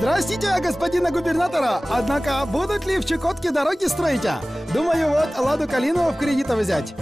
Здрастите, господина губернатора! Однако, будут ли в Чукотке дороги строить? а? Думаю, вот Ладу Калинову в кредит взять.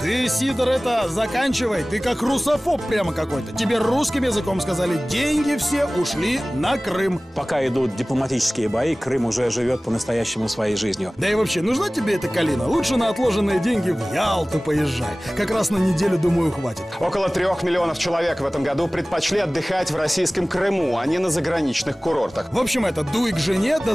Ты, Сидор, это заканчивай. Ты как русофоб прямо какой-то. Тебе русским языком сказали, деньги все ушли на Крым. Пока идут дипломатические бои, Крым уже живет по-настоящему своей жизнью. Да и вообще, нужна тебе эта калина? Лучше на отложенные деньги в Ялту поезжай. Как раз на неделю, думаю, хватит. Около трех миллионов человек в этом году предпочли отдыхать в российском Крыму, а не на заграничных курортах. В общем, это дуй к жене, да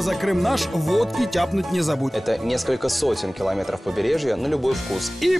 за Крым наш водки тяпнуть не забудь. Это несколько сотен километров побережья на любой вкус. И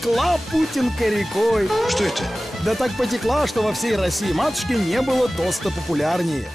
потекла Путинка рекой. Что это? Да так потекла, что во всей России матушки не было тоста популярнее.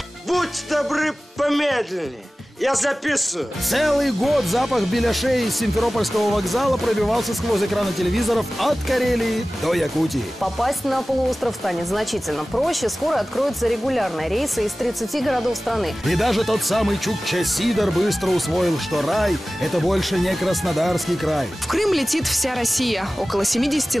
Будь добры, помедленнее. Я записываю. Целый год запах беляшей из Симферопольского вокзала пробивался сквозь экраны телевизоров от Карелии до Якутии. Попасть на полуостров станет значительно проще. Скоро откроются регулярные рейсы из 30 городов страны. И даже тот самый Чукча Сидор быстро усвоил, что рай – это больше не Краснодарский край. В Крым летит вся Россия. Около 70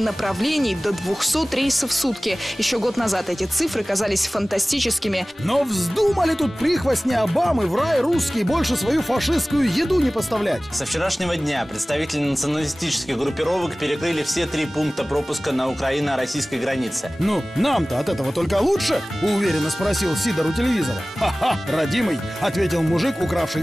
направлений до 200 рейсов в сутки. Еще год назад эти цифры казались фантастическими. Но вздумали тут прихвостни Обамы в рай русский больше свою фашистскую еду не поставлять. Со вчерашнего дня представители националистических группировок перекрыли все три пункта пропуска на украино-российской границе. Ну, нам-то от этого только лучше, уверенно спросил Сидор у телевизора. Ха-ха, родимый, ответил мужик, укравший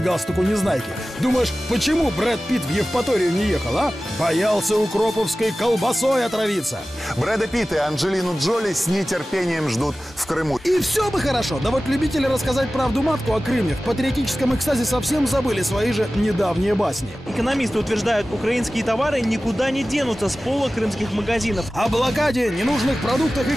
галстук у Незнайки. Думаешь, почему Брэд Питт в Евпаторию не ехал, а? Боялся укроповской колбасой отравиться. Брэда Питта и Анджелину Джоли с нетерпением ждут в Крыму. И все бы хорошо, да вот любители рассказать правду матку о Крыме в патриотическом экстазе совсем забыли свои же недавние басни. Экономисты утверждают, украинские товары никуда не денутся с пола крымских магазинов. О блокаде, ненужных продуктах и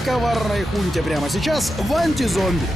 коварной хунте прямо сейчас в антизомби.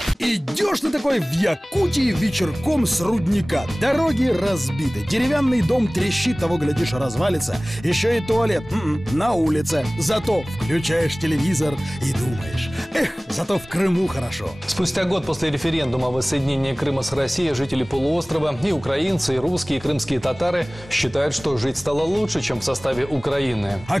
Идешь ты такой в Якутии вечерком с рудника. Дороги разбиты, деревянный дом трещит, того, глядишь, развалится. Еще и туалет м-м, на улице. Зато включаешь телевизор и думаешь, эх, зато в Крыму хорошо. Спустя год после референдума о воссоединении Крыма с Россией жители полуострова, и украинцы, и русские, и крымские татары считают, что жить стало лучше, чем в составе Украины. А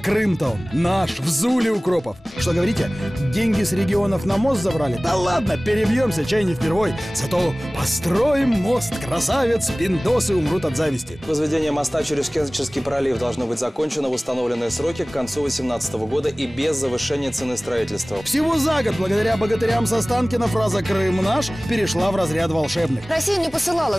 Крым-то он наш, в Зуле Укропов. Что говорите, деньги с регионов на мост забрали? Да ладно, перебьемся, чай не впервой. Зато построим мост, красавец, пиндосы умрут от зависти. Возведение моста через Керченский пролив должно быть закончено в установленные сроки к концу 2018 года и без завышения цены строительства. Всего за год, благодаря богатырям со Станкина, фраза «Крым наш» перешла в разряд волшебных. Россия не посылала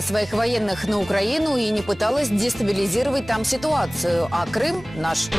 своих военных на Украину и не пыталась дестабилизировать там ситуацию. А Крым наш.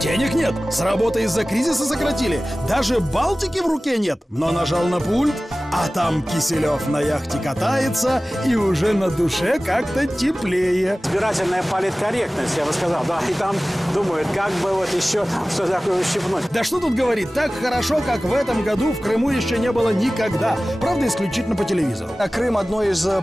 Денег нет, с работы из-за кризиса сократили. Даже Балтики в руке нет. Но нажал на пульт, а там Киселев на яхте катается, и уже на душе как-то теплее. Избирательная политкорректность, я бы сказал, да, и там думают, как бы вот еще там что такое ущипнуть. Да что тут говорить, так хорошо, как в этом году в Крыму еще не было никогда. Правда, исключительно по телевизору. А Крым одно из э,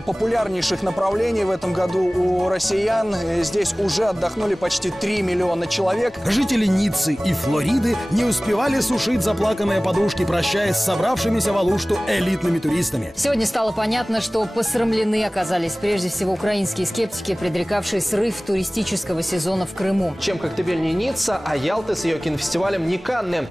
популярнейших направлений в этом году у россиян. Э, Здесь уже отдохнули почти 3 миллиона человек. Жители Ниццы и Флориды не успевали сушить заплаканные подушки, прощаясь с собравшимися в Алушту элитными туристами. Сегодня стало понятно, что посрамлены оказались прежде всего украинские скептики, предрекавшие срыв туристического сезона в Крыму. Чем коктебельнее Ницца, а Ялта с ее кинофестивалем не Канны.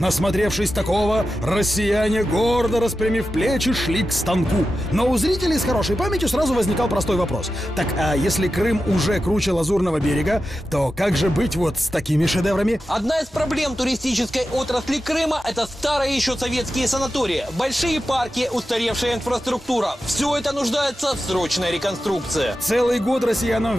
Насмотревшись такого, россияне, гордо распрямив плечи, шли к станку. Но у зрителей с хорошей памятью сразу возникал простой вопрос. Так, а если Крым уже круче Лазурного берега, то как же быть вот с такими шедеврами? Одна из проблем туристической отрасли Крыма – это старые еще советские санатории. Большие парки, устаревшая инфраструктура. Все это нуждается в срочной реконструкции. Целый год россиянам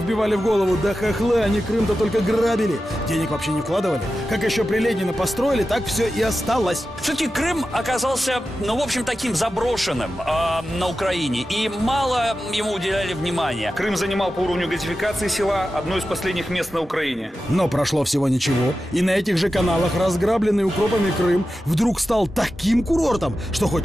вбивали в голову, да хохлы, они Крым-то только грабили. Денег вообще не вкладывали. Как еще при Ленина построили, так все и осталось. Все-таки Крым оказался, ну, в общем, таким заброшенным э, на Украине. И мало ему уделяли внимания. Крым занимал по уровню газификации села одно из последних мест на Украине. Но прошло всего ничего, и на этих же каналах разграбленный укропами Крым вдруг стал таким курортом, что хоть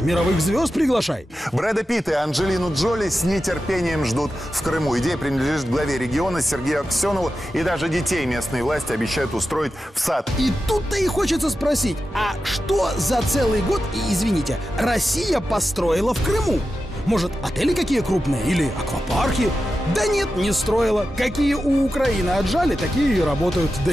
мировых звезд приглашай. Брэда Питта и Анджелину Джоли с нетерпением ждут в Крыму. Идея принадлежит главе региона Сергею Аксенову. И даже детей местные власти обещают устроить в сад. И тут-то и хочется спросить, а что за целый год, и извините, Россия построила в Крыму? Может, отели какие крупные или аквапарки? Да нет, не строила. Какие у Украины отжали, такие и работают, да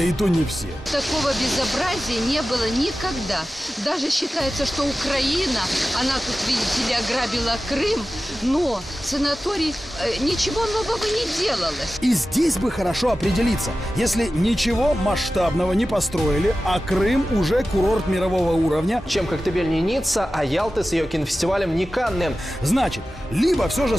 и то не все. Такого безобразия не было никогда. Даже считается, что Украина, она тут, видите ли, ограбила Крым, но санаторий э, ничего нового не делалось. И здесь бы хорошо определиться, если ничего масштабного не построили, а Крым уже курорт мирового уровня. Чем коктебель не Ницца, а Ялты с ее кинофестивалем не Канны. Значит, либо все же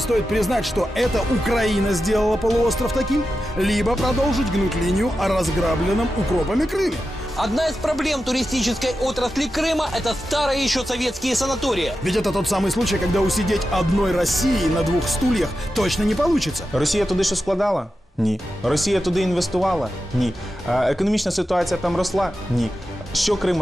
стоит признать, что это Украина сделала полуостров таким, либо продолжить гнуть линию о разграбленном укропами Крыме. Одна из проблем туристической отрасли Крыма – это старые еще советские санатории. Ведь это тот самый случай, когда усидеть одной России на двух стульях точно не получится. Росія туди щось вкладала? Ні. Росія туди інвестувала? Ні. Е, Економічна ситуація там росла? Ні. Що Крим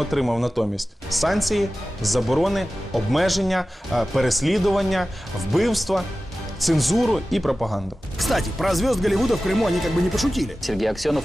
отримав натомість? Санкції, заборони, обмеження, е, переслідування, вбивства, цензуру і пропаганду. Кстати, про звезд Голливуда в Крыму они как бы не пошутили. Сергей Аксенов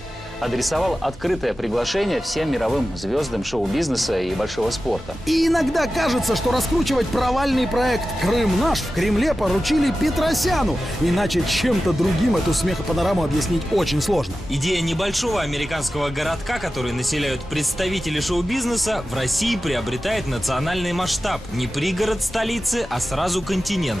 адресовал открытое приглашение всем мировым звездам шоу-бизнеса и большого спорта. И иногда кажется, что раскручивать провальный проект «Крым наш» в Кремле поручили Петросяну. Иначе чем-то другим эту смехопанораму объяснить очень сложно. Идея небольшого американского городка, который населяют представители шоу-бизнеса, в России приобретает национальный масштаб. Не пригород столицы, а сразу континент.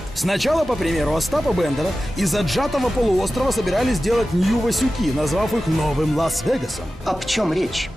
Сначала, по примеру Остапа Бендера, из отжатого полуострова собирались сделать Нью-Васюки, назвав их новым Лас-Вегасом. Об чем речь?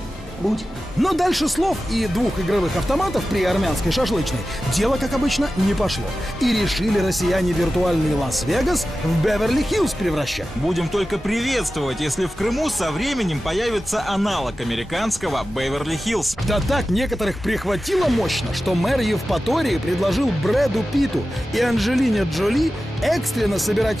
Будь. Но дальше слов и двух игровых автоматов при армянской шашлычной дело, как обычно, не пошло. И решили россияне виртуальный Лас-Вегас в Беверли-Хиллз превращать. Будем только приветствовать, если в Крыму со временем появится аналог американского Беверли-Хиллз. Да так некоторых прихватило мощно, что мэр Евпатории предложил Брэду Питу и Анджелине Джоли экстренно собирать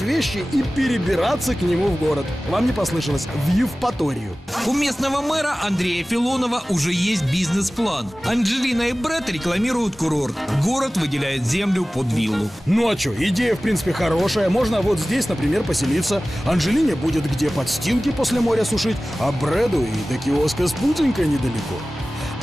вещи и перебираться к нему в город. Вам не послышалось, в Евпаторию. У местного мэра Андрея Филонова уже есть бизнес-план. Анджелина и Брэд рекламируют курорт. Город выделяет землю под виллу. Ну а что, идея в принципе хорошая. Можно вот здесь, например, поселиться. Анджелине будет где подстилки после моря сушить, а Брэду и до киоска с путинкой недалеко.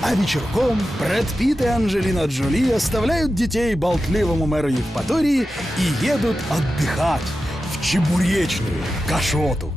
А вечерком Брэд Питт и Анджелина Джоли оставляют детей болтливому мэру Евпатории и едут отдыхать в Чебуречную, Кашоту.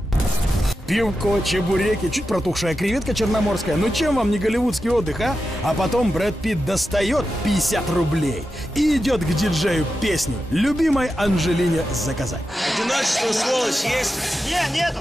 Пивко, чебуреки, чуть протухшая креветка черноморская. Ну чем вам не голливудский отдых, а? А потом Брэд Питт достает 50 рублей и идет к диджею песню любимой Анджелине заказать. Одиночество, сволочь, есть? Не, нету.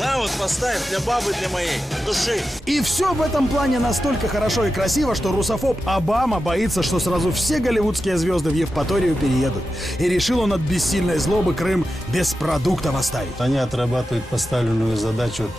На вот поставь для бабы, для моей души. И все в этом плане настолько хорошо и красиво, что русофоб Обама боится, что сразу все голливудские звезды в Евпаторию переедут. И решил он от бессильной злобы Крым без продуктов оставить. Они отрабатывают поставленную задачу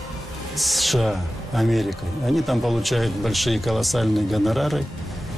США, Америкой. Они там получают большие колоссальные гонорары.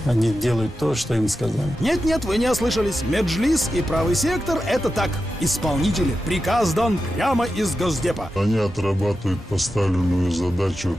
Они делают то, что им сказали. Нет-нет, вы не ослышались. Меджлис и правый сектор – это так. Исполнители. Приказ дан прямо из Госдепа. Они отрабатывают поставленную задачу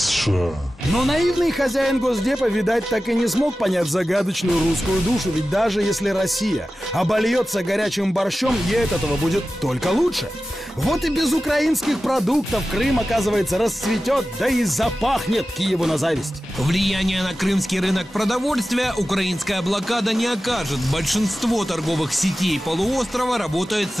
США. Но наивный хозяин Госдепа, видать, так и не смог понять загадочную русскую душу, ведь даже если Россия обольется горячим борщом, ей от этого будет только лучше. Вот и без украинских продуктов Крым, оказывается, расцветет, да и запахнет Киеву на зависть. Влияние на крымский рынок продовольствия украинская блокада не окажет. Большинство торговых сетей полуострова работает с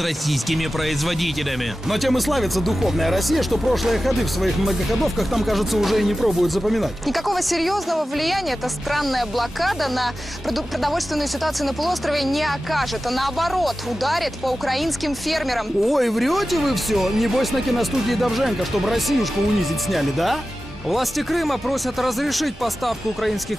российскими производителями. Но тем и славится духовная Россия, что прошлые ходы в своих многоходовках там, кажется, уже и не пробуют запоминать. Никакого серьезного влияния эта странная блокада на продовольственную ситуацию на полуострове не окажет, а наоборот ударит по украинским фермерам. Ой, врете вы все. Небось на киностудии Давженко, чтобы Россиюшку унизить сняли, да? Власти Крыма просят разрешить поставку украинских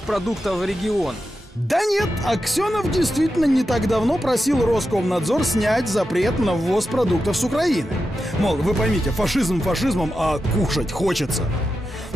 продуктов в регион. Да нет, Аксенов действительно не так давно просил Роскомнадзор снять запрет на ввоз продуктов с Украины. Мол, вы поймите, фашизм фашизмом, а кушать хочется.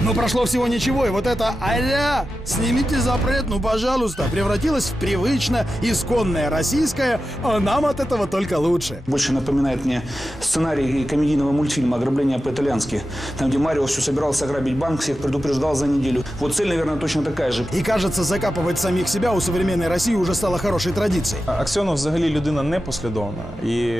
Но прошло всего ничего, и вот это «Аля! Снимите запрет, ну пожалуйста!» превратилось в привычно исконное российское, а нам от этого только лучше. Больше напоминает мне сценарий комедийного мультфильма «Ограбление по-итальянски», там, где Марио все собирался ограбить банк, всех предупреждал за неделю. Вот цель, наверное, точно такая же. И кажется, закапывать самих себя у современной России уже стало хорошей традицією. Аксьонов взагалі людина непослідовна і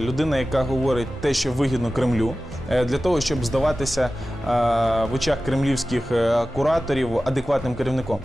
людина, яка говорить те, що вигідно Кремлю, е, для того, щоб здаватися е, в очах кремлівських е, кураторів адекватним керівником.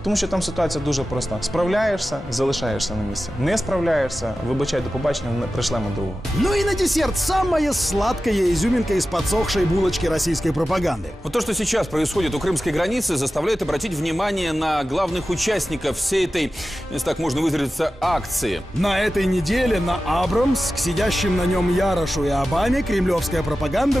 Тому що там ситуація дуже проста. Справляєшся, залишаєшся на місці. Не справляєшся, вибачай, до побачення, не пришлемо другого. Ну и на десерт самая сладкая изюминка из подсохшей булочки российской пропаганды. Вот то, что сейчас происходит у крымской границы, заставляет обратить внимание на главных участников всей этой, если так можно выразиться, акции. На этой неделе на Абрамс к сидящим на нем Ярошу и Обаме кремлевская пропаганда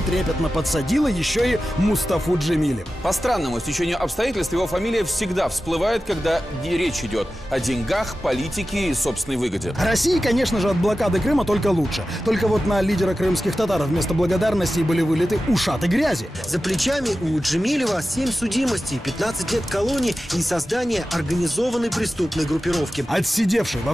трепетно подсадила еще и Мустафу Джемили. По странному стечению обстоятельств его фамилия всегда всплывает, когда де- речь идет о деньгах, политике и собственной выгоде. России, конечно же, от блокады Крыма только лучше. Только вот на лидера крымских татар вместо благодарности были вылиты ушаты грязи. За плечами у Джемилева 7 судимостей, 15 лет колонии и создание организованной преступной группировки. Отсидевший во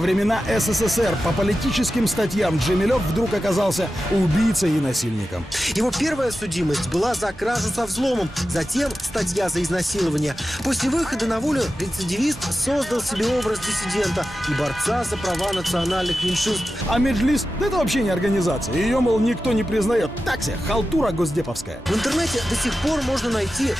времена СССР по политическим статьям Джемилев вдруг оказался убийцей и насильником. Его первая судимость была за кражу со взломом, затем статья за изнасилование. После выхода на волю рецидивист создал себе образ диссидента и борца за права национальных меньшинств. А Меджлис – это вообще не организация. Ее, мол, никто не признает. Так себе, халтура госдеповская. В интернете до сих пор можно найти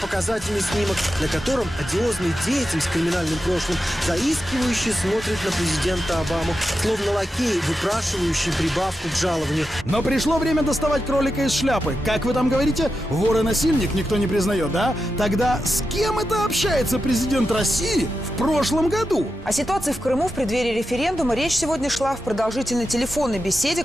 показательный снимок, на котором одиозный деятель с криминальным прошлым заискивающе смотрит на президента Обаму, словно лакей, выпрашивающий прибавку к жалованию. Но пришло время доставать кролика из шляпы. Как вы там говорите, вор и насильник никто не признает, да? Тогда с кем это общается президент России в прошлом году? О ситуации в Крыму в преддверии референдума речь сегодня шла в продолжительной телефонной беседе,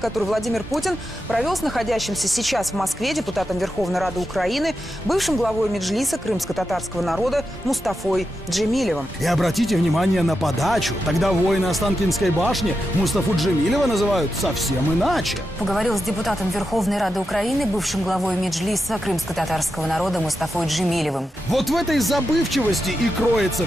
которую Владимир Путин провел с находящимся сейчас в Москве депутатом Верховной Рады Украины, бывшим главой Меджлиса крымско-татарского народа Мустафой Джемилевым. И обратите внимание на подачу. Тогда воины Останкинской башни Мустафу Джемилева называют совсем иначе. Поговорил с депутатом Верховной Рады Украины, бывшим главой Меджлиса крымско-татарского народа Мустафой Джемилевым. Вот в этой забывчивости и кроется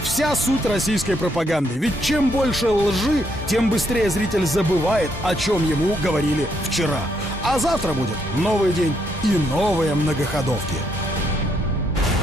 вся суть российской пропаганды. Ведь чем больше лжи, тем быстрее зритель забывает, о чем ему говорили вчера. А завтра будет новый день и новые многоходовки.